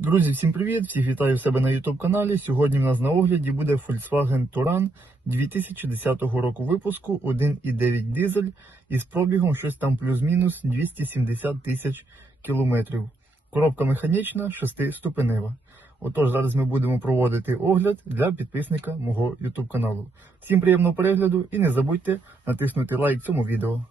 Друзі, всім привіт! Всіх вітаю себе на YouTube каналі. Сьогодні в нас на огляді буде Volkswagen Touran 2010 року випуску 1,9 дизель із пробігом щось там плюс-мінус 270 тисяч кілометрів. Коробка механічна, 6-ступенева. Отож, зараз ми будемо проводити огляд для підписника мого YouTube каналу. Всім приємного перегляду і не забудьте натиснути лайк цьому відео.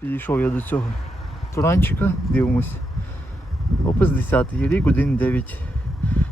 Підійшов я до цього туранчика, дивимось. Опис 10 рік, 1.9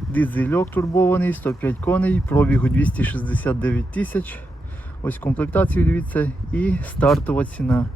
дизельок турбований, 105 коней, пробігу 269 тисяч. Ось комплектацію дивіться і стартова ціна.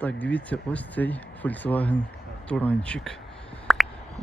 Так, дивіться, ось цей Volkswagen Туранчик.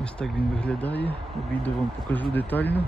Ось так він виглядає. Обійду вам покажу детально.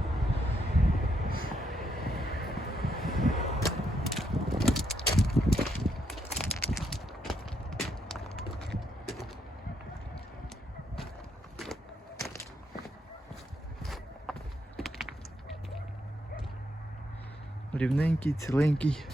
Рівненький, ціленький.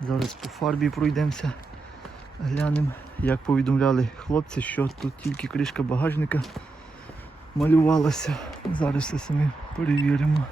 Зараз по фарбі пройдемося, глянемо, як повідомляли хлопці, що тут тільки кришка багажника малювалася. Зараз все самі перевіримо.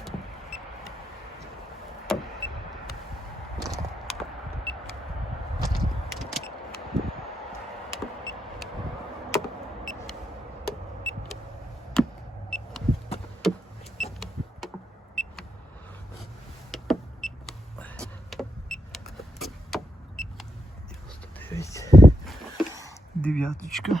Дев'яточка.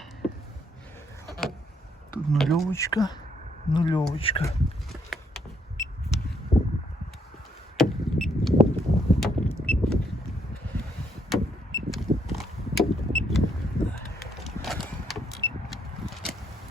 Тут нульовочка, нульовочка.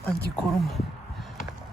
Антикорм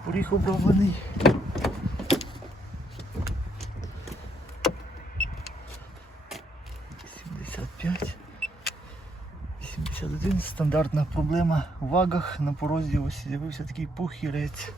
поріг оброблений. Стандартна проблема в вагах на порозі ось з'явився такий похірець.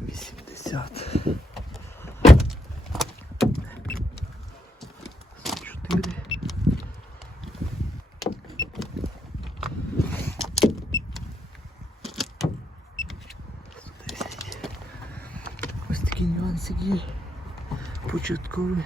80. 4. Ось такі нюансики. Початкові.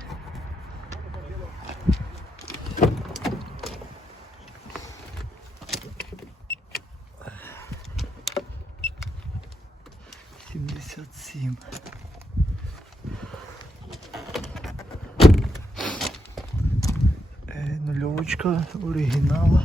Moje оригінала.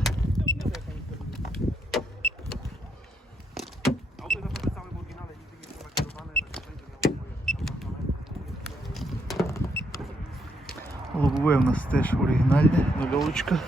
Лобове у нас теж оригінальне, нульовочка.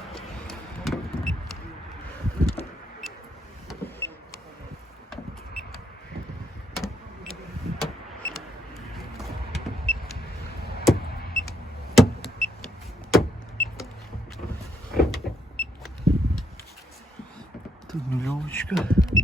Тут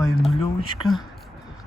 Так, маємо нульовочка.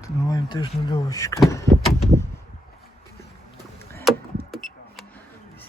Тут ми маємо теж нульовочка.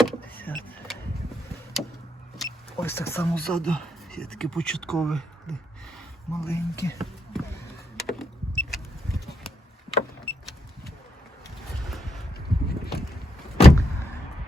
80. Ось так само ззаду є таке початкове де маленьке.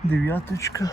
Дев'яточка.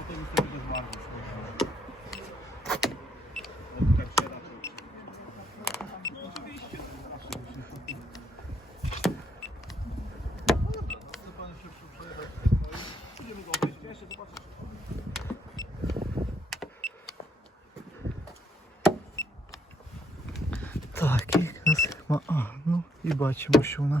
Бачимо, що вона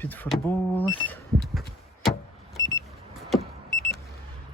підфарбовувалась.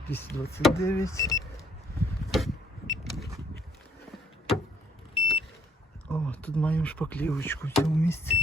229. О, тут маємо шпаклівочку в цьому місці.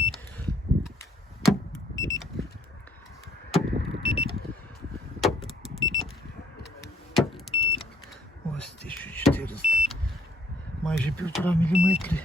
Ось 1400. Майже півтора міліметри.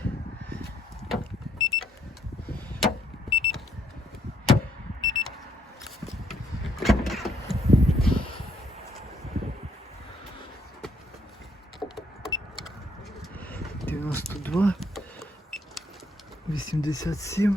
87,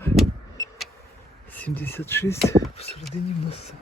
76, всередині в нас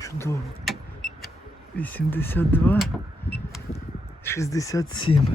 чудово. 82, 67.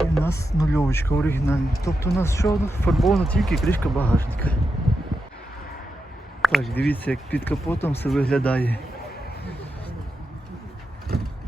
І в нас нульовочка оригінальна. Тобто у нас що фарбована тільки кришка багажника. Тож, дивіться, як під капотом все виглядає.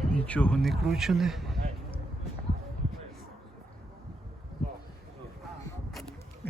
Нічого не кручене.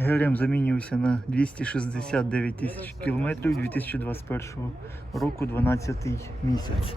ГРМ замінювався на 269 тисяч кілометрів 2021 року, 12 місяць.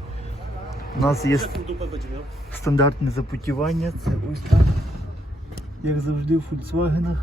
У нас є стандартне запутівання, це ось так. Як завжди в Volkswagen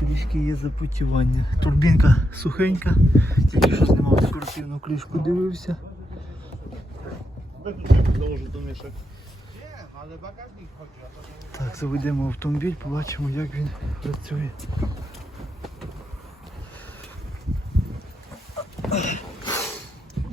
трішки є запутівання. Турбінка сухенька, тільки що знімав спортивну кришку, дивився. Dołożył do mieszek. Так, заведемо автомобіль, побачимо, як він працює.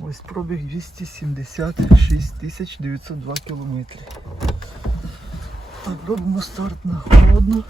Ось пробіг 276 тисяч 902 кілометри. Так, робимо старт на холодно.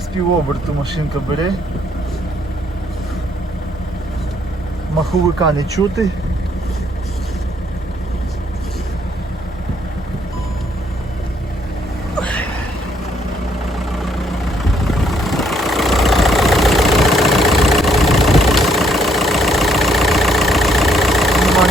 З півоберту машинка бере. Маховика не чути.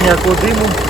Ніякого диму.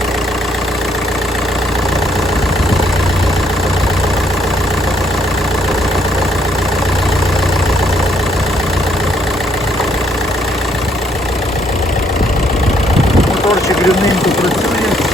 Моторчик рівненько працює.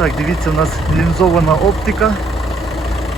Так, дивіться, у нас лінзована оптика.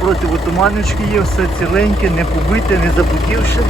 Противотуманочки є, все ціленьке, не побите, не запутівши.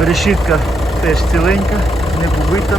Решітка теж ціленька, не побита,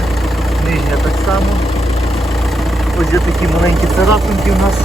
нижня так само. Ось є такі маленькі царапинки у нас.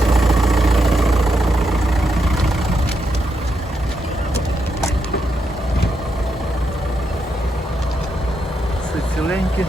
Все ціленьке.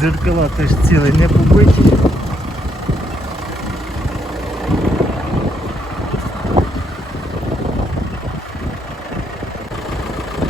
Дзеркала теж цілі не побиті.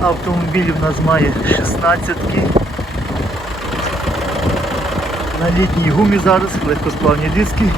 Автомобіль у нас має 16 На літній гумі зараз легкосплавні диски,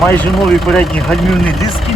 майже нові передні гальмівні диски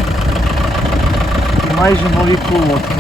і майже нові колодки.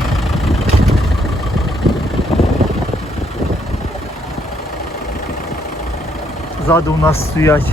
Ззаду у нас стоять,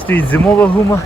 стоїть зимова гума.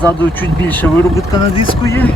Ззаду чуть більше виробітка на диску є.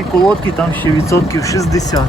І колодки там ще відсотків 60.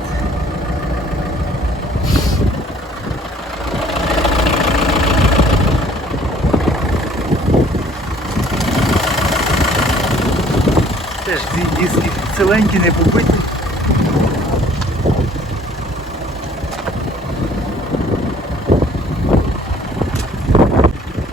Теж ці диски ціленькі, не побиті.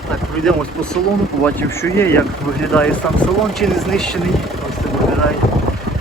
Так, Пройдемось по салону, побачив, що є, як виглядає сам салон, чи не знищений. Ось це виглядає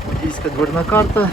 водійська дверна карта.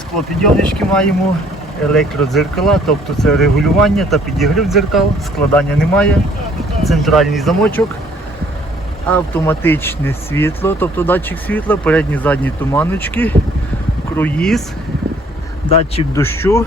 Склопідйомнички маємо, електродзеркала, тобто це регулювання та підігрів дзеркал, складання немає, центральний замочок, автоматичне світло, тобто датчик світла, передні задні туманочки, круїз, датчик дощу,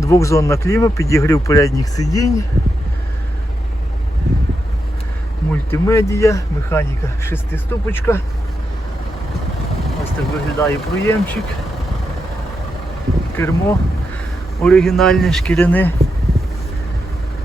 двохзонна кліма, підігрів передніх сидінь, мультимедія, механіка шестиступочка. Ось так виглядає проємчик кермо оригінальне, шкіряне.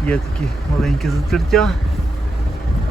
Є такі маленькі затертя,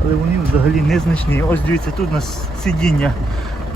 але вони взагалі незначні. Ось дивіться, тут у нас сидіння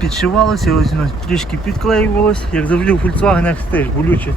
підшивалося, ось воно трішки підклеювалося. Як завжди у Volkswagen теж болюче.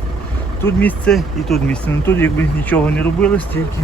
Тут місце і тут місце. Ну тут якби нічого не робилось, тільки.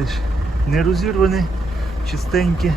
Теж не чистеньке.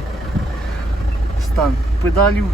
Стан педалів.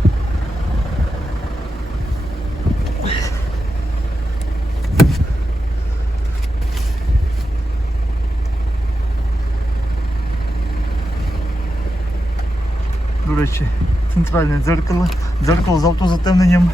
До речі, центральне дзеркало, дзеркало з автозатемненням,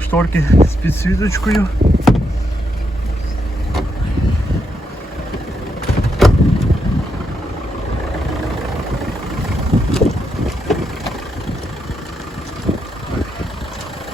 шторки з підсвіточкою.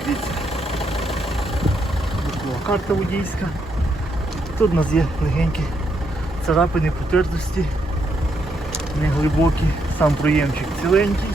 Дивіться. Бокова карта водійська. Тут у нас є легенькі царапини, потертості не глибокі, сам проємчик ціленький,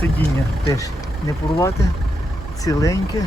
сидіння теж не порвате, ціленьке,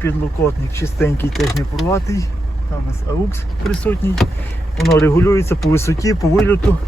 підлокотник чистенький, теж не порватий. Там у нас AUX присутній. Воно регулюється по висоті, по вильоту.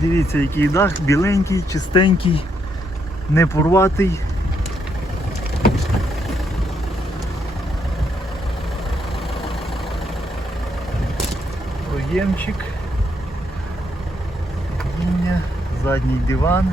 Дивіться, який дах, біленький, чистенький, не порватий. Проємчик. Сидіння, задній диван,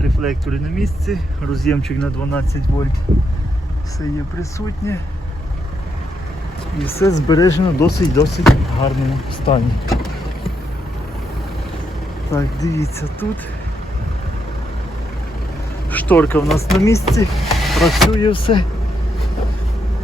рефлектори на місці, роз'ємчик на 12 вольт. Все є присутнє. І все збережено досить-досить гарному стані. Так, дивіться тут. Шторка в нас на місці, працює все.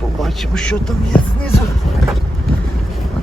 Побачимо, що там є знизу.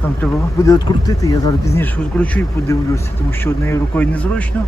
Там треба буде відкрутити, я зараз пізніше відкручу і подивлюся, тому що однією рукою незручно.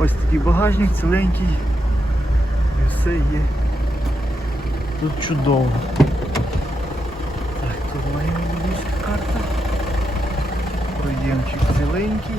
Ось такий багажник ціленький. І все є. Тут чудово. Так, тут маємо водійська карта. Проємчик ціленький.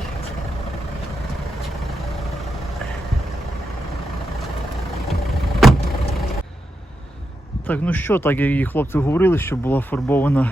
Так, ну що, так як і хлопці говорили, що була фарбована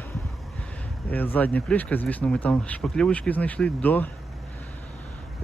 задня кришка, звісно, ми там шпаклівочки знайшли до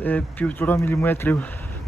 е, півтора міліметрів.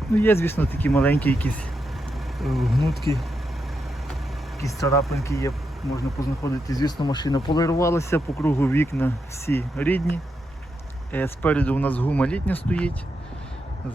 Ну є, звісно, такі маленькі якісь е, гнутки, якісь царапинки є, можна познаходити. Звісно, машина полирувалася, по кругу вікна всі рідні. Е, Спереду у нас гума літня стоїть,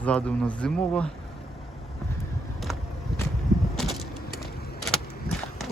ззаду у нас зимова.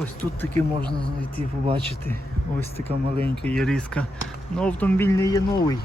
Ось тут таки можна знайти, побачити. Ось така маленька є риска. Ну автомобіль не є новий.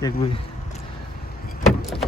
Якби.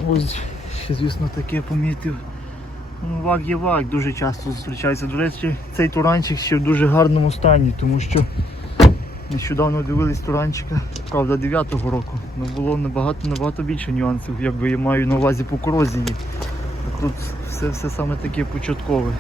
Ось ще звісно таке помітив. Ну, вак є вак, дуже часто зустрічається. До речі, цей туранчик ще в дуже гарному стані, тому що нещодавно дивились туранчика, правда, 9-го року. але було набагато набагато більше нюансів, якби я маю на увазі по корозії. Тут все, все саме таке початкове.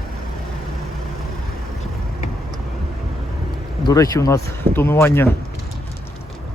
До речі, у нас тонування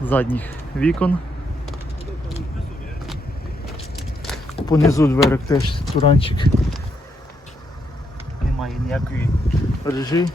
задніх вікон. Понизу дверок теж туранчик. Немає ніякої режи.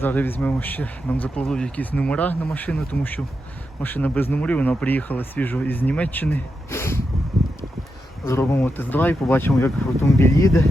Зараз візьмемо ще, нам закладуть якісь номера на машину, тому що машина без номерів, вона приїхала свіжо із Німеччини. Зробимо тест-драйв, побачимо, як автомобіль їде.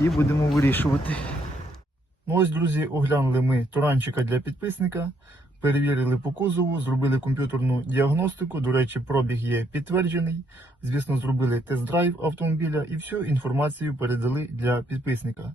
І будемо вирішувати. Ну ось, друзі, оглянули ми туранчика для підписника. перевірили по кузову, зробили комп'ютерну діагностику. До речі, пробіг є підтверджений. Звісно, зробили тест-драйв автомобіля і всю інформацію передали для підписника.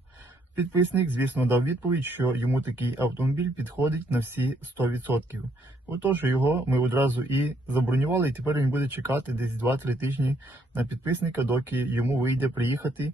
Підписник, звісно, дав відповідь, що йому такий автомобіль підходить на всі 100%. Отож, його ми одразу і забронювали, і тепер він буде чекати десь 2-3 тижні на підписника, доки йому вийде приїхати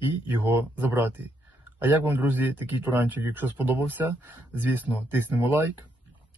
і його забрати. А як вам, друзі, такий туранчик? Якщо сподобався, звісно, тиснемо лайк,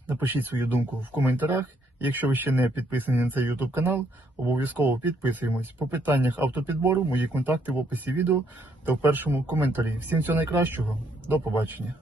напишіть свою думку в коментарях. Якщо ви ще не підписані на цей YouTube канал, обов'язково підписуємось. По питаннях автопідбору мої контакти в описі відео та в першому коментарі. Всім всього найкращого, до побачення.